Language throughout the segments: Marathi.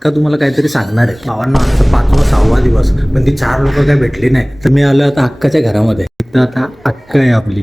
अक्का तुम्हाला काहीतरी सांगणार आहे. भावांना आमचा पाचवा सहावा दिवस. पण ती चार लोक काय भेटली नाही. तर मी आलो आता अक्काच्या घरामध्ये. तिथं आता अक्का आहे आपली.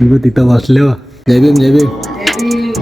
ती बघ तिथं बसले हो. जय भीम जय भीम.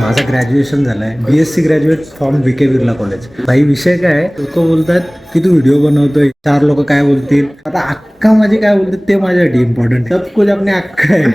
माझं ग्रॅज्युएशन झालंय. B S C graduate from B K Birla college काही विषय काय लोक बोलतात की तू व्हिडिओ बनवतोय. चार लोक काय बोलतील? आता अक्का माझे काय बोलतात ते माझ्यासाठी इम्पॉर्टंट सब कुछ आपने अक्का आहे.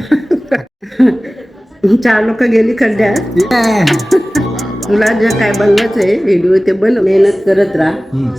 चार लोक गेली खड्ड्यात. Yeah. तुला जे काय बनवायचं आहे व्हिडिओ ते बन मेहनत करत राहा.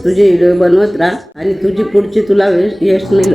तुझे व्हिडिओ बनवत राहा. आणि तुझी पुढची तुला यश यश मिळेल.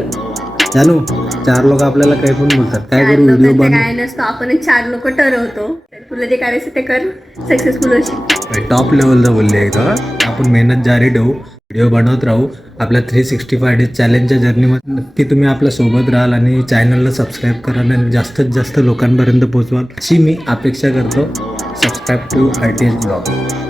जानू चार लोक आपल्याला काही पण बोलतात. काय करू व्हिडिओ लोकांचं बनव काय नसतं. आपण चार लोक ठरवतो. तर तुला जे करायचं ते कर. सक्सेसफुल होशील. टॉप लेवलचा बोलले एकदा आपण मेहनत जारी ठेवू. व्हिडिओ बनवत राहू. आपल्या थ्री सिक्स्टी फाय डेज चॅलेंजच्या जर्नीमध्ये नक्की तुम्ही आपल्यासोबत राहाल आणि चॅनलला सबस्क्राईब कराल आणि जास्तीत जास्त लोकांपर्यंत पोहोचवाल. अशी मी अपेक्षा करतो. subscribe to RTS Blog.